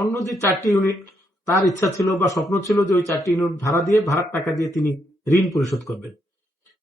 অন্য যে চারটি ইউনিট তার ইচ্ছা ছিল বা স্বপ্ন ছিল যে ওই চারটি ইউনিট ভাড়া দিয়ে, ভাড়ার টাকা দিয়ে তিনি ঋণ পরিশোধ করবেন।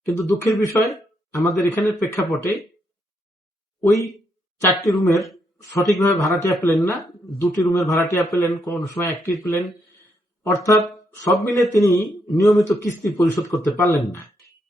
কিন্তু দুঃখের বিষয়, আমাদের এখানের প্রেক্ষাপটে ওই চারটি রুমের সঠিকভাবে ভাড়াটিয়া পেলেন না। দুটি রুমের ভাড়াটিয়া পেলেন, কোন সময় একটি পেলেন। অর্থাৎ সব মিলে তিনি নিয়মিত কিস্তি পরিশোধ করতে পারলেন না।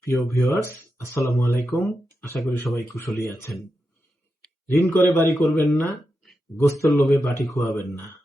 প্রিয় ভিউয়ার্স আসসালামু আলাইকুম। আশা করি সবাই কুশলী আছেন। ঋণ করে বাড়ি করবেন না, গোস্তের লোভে বাটি খোয়াবেন না।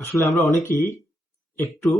আসলে আমরা অনেকেই একটু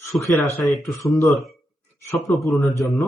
সুখের আশায়, একটু সুন্দর স্বপ্ন পূরণের জন্য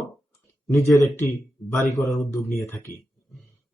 নিজের একটি বাড়ি করার উদ্যোগ নিয়ে থাকি।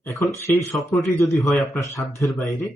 এখন সেই স্বপ্নটি যদি হয় আপনার সাধ্যের বাইরে,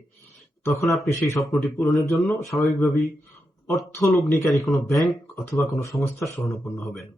তখন আপনি সেই স্বপ্নটি পূরণের জন্য স্বাভাবিকভাবেই অর্থ লগ্নিকারী কোনো ব্যাংক অথবা কোনো সংস্থার শরণাপন্ন হবেন।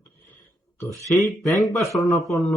তো সেই ব্যাংক বা শরণাপন্ন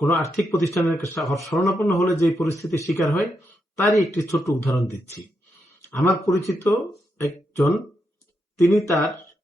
কোনো আর্থিক প্রতিষ্ঠানের শরণাপন্ন হলে যে পরিস্থিতির শিকার হয়, তারই একটি ছোট্ট উদাহরণ দিচ্ছি। আমার পরিচিত একজন, তিনি তার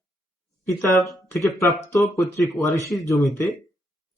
পিতার থেকে প্রাপ্ত পৈতৃক ওয়ারিশি জমিতে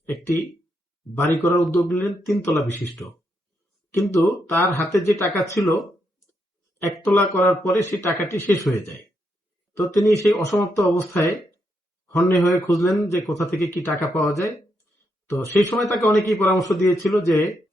একটি বাড়ি করার উদ্যোগ নিলেন, তিনতলা বিশিষ্ট। কিন্তু তার হাতে যে টাকা ছিল, একতলা করার পরে সেই টাকাটি শেষ হয়ে যায়। তো তিনি সেই অসমাপ্ত অবস্থায় হন্যে হয়ে খুঁজলেন যে কোথা থেকে কি টাকা পাওয়া যায়। তো সেই সময় তাকে অনেকেই পরামর্শ দিয়েছিল যে,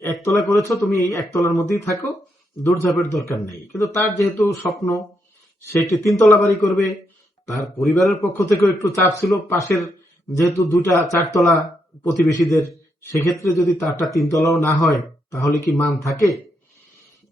একতলা করেছ, তুমি একতলার মধ্যেই থাকো, দৌড়ঝাঁপের দরকার নেই। কিন্তু তার যেহেতু স্বপ্ন সে একটি তিনতলা বাড়ি করবে। তার পরিবারের পক্ষ থেকেও একটু চাপ ছিল। পাশের যেহেতু দুটা চারতলা প্রতিবেশীদের, সেক্ষেত্রে যদি তারটা তিনতলাও না হয়, তাহলে কি মান থাকে?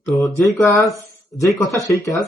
তো যেই কাজ, যেই কথা সেই কাজ,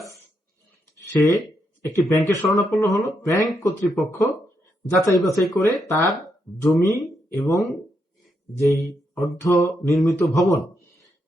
সে একটি ব্যাংকের শরণাপন্ন হলো। ব্যাংক কর্তৃপক্ষ যাচাই বাছাই করে তার জমি এবং যেই অর্ধ নির্মিত ভবন,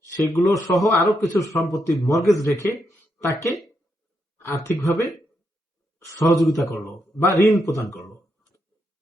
সেগুলো সহ আরও কিছু সম্পত্তির মর্গেজ রেখে তাকে আর্থিকভাবে সহযোগিতা করল বা ঋণ প্রদান করল।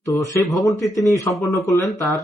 তো সেই ভবনটি তিনি সম্পন্ন করলেন তার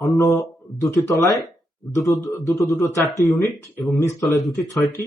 অন্য দুটি তলায়, দুটো দুটো দুটো চারটি ইউনিট এবং নিচতলায় দুটি, ছয়টি।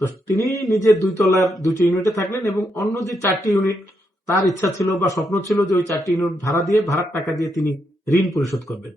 তো তিনি নিজের দুই তলার দুটি ইউনিটে থাকলেন এবং অন্য যে চারটি ইউনিট তার ইচ্ছা ছিল বা স্বপ্ন ছিল যে ওই চারটি ইউনিট ভাড়া দিয়ে, ভাড়ার টাকা দিয়ে তিনি ঋণ পরিশোধ করবেন।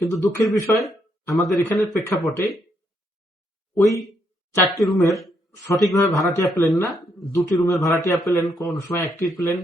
কিন্তু দুঃখের বিষয়, আমাদের এখানের প্রেক্ষাপটে ওই চারটি রুমের সঠিকভাবে ভাড়াটিয়া পেলেন না। দুটি রুমের ভাড়াটিয়া পেলেন, কোন সময় একটি পেলেন।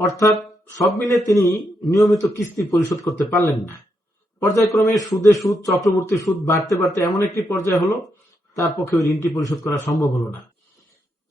অর্থাৎ সব মিলে তিনি নিয়মিত কিস্তি পরিশোধ করতে পারলেন না। পর্যায়ক্রমে সুদে সুদ, চক্রবর্তী সুদ বাড়তে বাড়তে এমন একটি পর্যায়ে হলো, তার পক্ষে ওই ঋণটি পরিশোধ করা সম্ভব হলো না।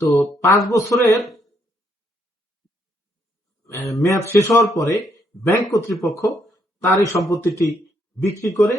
তো পাঁচ বছরের মেয়াদ শেষ হওয়ার পরে ব্যাংক কর্তৃপক্ষ তার এই সম্পত্তিটি বিক্রি করে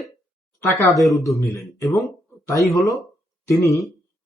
টাকা আদায়ের উদ্যোগ নিলেন এবং তাই হলো তিনি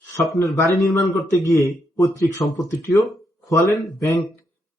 স্বপ্নের বাড়ি নির্মাণ করতে গিয়ে পৈতৃক সম্পত্তিটিও খোয়ালেন ব্যাংক,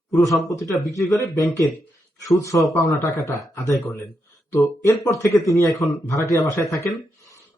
পুরো সম্পত্তিটা বিক্রি করে ব্যাংকের সুদ সহ পাওনা টাকাটা আদায় করলেন। তো এরপর থেকে তিনি এখন ভাড়াটিয়া বাসায় থাকেন।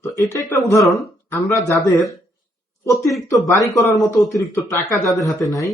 তো এটা একটা উদাহরণ, আমরা যাদের অতিরিক্ত বাড়ি করার মতো অতিরিক্ত টাকা যাদের হাতে নাই,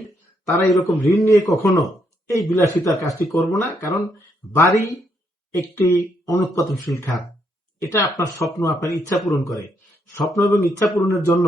তারা এরকম ঋণ নিয়ে কখনো এই বিলাসিতার কাজটি করব না, কারণ বাড়ি একটি অনুৎপাদনশীল খাত। এটা আপনার স্বপ্ন, আপনার ইচ্ছা পূরণ করে। স্বপ্ন এবং ইচ্ছা পূরণের জন্য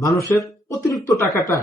মানুষের অতিরিক্ত টাকাটা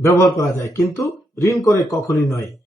ব্যবহার করা যায় কিন্তু ঋণ করে কখনই নয়।